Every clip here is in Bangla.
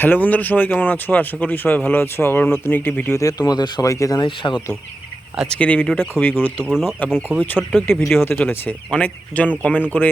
হ্যালো বন্ধুরা, সবাই কেমন আছো? আশা করি সবাই ভালো আছো। আবার নতুন একটি ভিডিওতে তোমাদের সবাইকে জানাই স্বাগত। আজকের এই ভিডিওটা খুবই গুরুত্বপূর্ণ এবং খুবই ছোট্ট একটি ভিডিও হতে চলেছে। অনেকজন কমেন্ট করে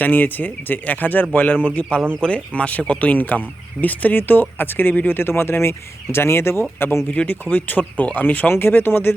জানিয়েছে যে, এক হাজার ব্রয়লার মুরগি পালন করে মাসে কত ইনকাম বিস্তারিত আজকের এই ভিডিওতে তোমাদের আমি জানিয়ে দেব এবং ভিডিওটি খুবই ছোট্ট। আমি সংক্ষেপে তোমাদের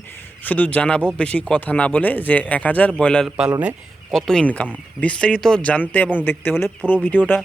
শুধু জানাব, বেশি কথা না বলে যে, এক হাজার ব্রয়লার পালনে কত ইনকাম বিস্তারিত জানতে এবং দেখতে হলে পুরো ভিডিওটা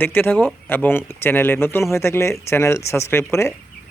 দেখতে থাকো এবং চ্যানেলে নতুন হয়ে থাকলে চ্যানেল সাবস্ক্রাইব করে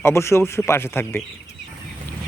অবশ্যই অবশ্যই পাশে থাকবে।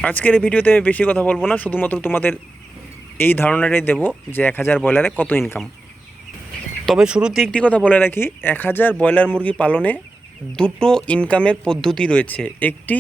আজকের এই ভিডিওতে বেশি কথা বলব না, শুধুমাত্র তোমাদের এই ধারণাটাই দেবো যে এক হাজার ব্রয়লারে কত ইনকাম তবে শুরুতে একটি কথা বলে রাখি, এক হাজার ব্রয়লার মুরগি পালনে দুটো ইনকামের পদ্ধতি রয়েছে। একটি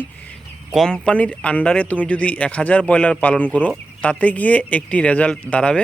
কোম্পানির আন্ডারে তুমি যদি এক হাজার ব্রয়লার পালন করো, তাতে গিয়ে একটি রেজাল্ট দাঁড়াবে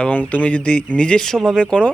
এবং তুমি যদি নিজস্বভাবে করো,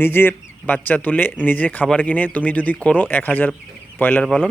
নিজে বাচ্চা তুলে নিজে খাবার কিনে তুমি যদি করো এক হাজার ব্রয়লার পালন,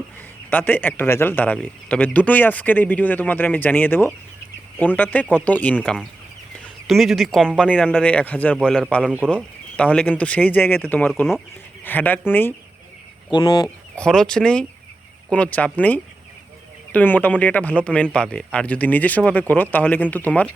তাতে একটা রেজাল্ট দাঁড়াবে। তবে দুটোই আজকের এই ভিডিওতে তোমাদের আমি জানিয়ে দেবো, কোনটাতে কত ইনকাম তুমি যদি কোম্পানির আন্ডারে এক হাজার ব্রয়লার পালন করো, তাহলে কিন্তু সেই জায়গাতে তোমার কোনো হ্যাডাক নেই, কোনো খরচ নেই, কোনো চাপ নেই। তুমি মোটামুটি একটা ভালো পেমেন্ট পাবে। আর যদি নিজস্বভাবে করো, তাহলে কিন্তু তোমার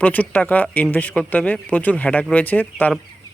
প্রচুর টাকা ইনভেস্ট করতে হবে, প্রচুর হ্যাডাক রয়েছে।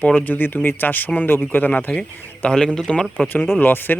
তারপর যদি তুমি চাষ সম্বন্ধে অভিজ্ঞতা না থাকে, তাহলে কিন্তু তোমার প্রচণ্ড লসের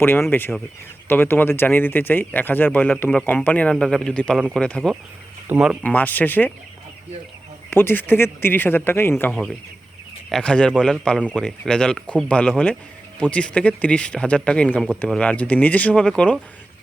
পরিমাণ বেশি হবে। তবে তোমাদের জানিয়ে দিতে চাই, এক হাজার ব্রয়লার তোমরা কোম্পানির আন্ডারে যদি পালন করে থাকো, তোমার মাস শেষে পঁচিশ থেকে তিরিশ হাজার টাকা ইনকাম হবে এক হাজার ব্রয়লার পালন করে। রেজাল্ট খুব ভালো হলে পঁচিশ থেকে তিরিশ হাজার টাকা ইনকাম করতে পারবে। আর যদি নিজস্বভাবে করো,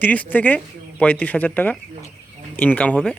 তিরিশ থেকে পঁয়ত্রিশ হাজার টাকা ইনকাম হবে।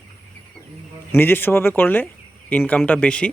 নিজস্বভাবে করলে ইনকামটা বেশি।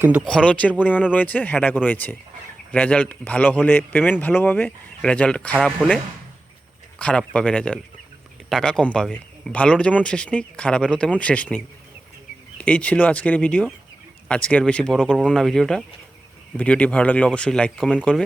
কিন্তু খরচের পরিমাণও রয়েছে, হ্যাডাক রয়েছে। রেজাল্ট ভালো হলে পেমেন্ট ভালো পাবে, রেজাল্ট খারাপ হলে খারাপ পাবে রেজাল্ট। টাকা কম পাবে। ভালোর যেমন শেষ নেই, খারাপেরও তেমন শেষ নেই। এই ছিল আজকের ভিডিও। আজকের বেশি বড় করব না ভিডিওটা। ভিডিওটি ভালো লাগলে অবশ্যই লাইক, কমেন্ট করবে।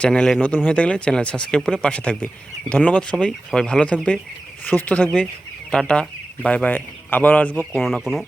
চ্যানেলে নতুন হয়ে থাকলে চ্যানেল সাবস্ক্রাইব করে পাশে থাকবে। ধন্যবাদ সবাই। সবাই ভালো থাকবে, সুস্থ থাকবে। Tata, bye bye. আবার আসব কোনো না কোনো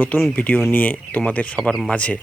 নতুন ভিডিও নিয়ে তোমাদের সবার মাঝে।